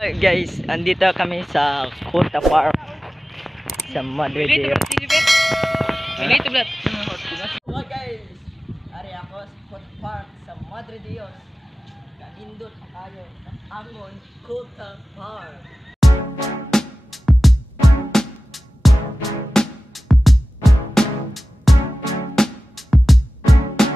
Guys, andito kami sa Kota Park sa Madre de Dios. Pilih tu. Hello guys, ari ako sa Kota Park sa Madre de Dios. Kanindot kayo sa Angon Kota Park.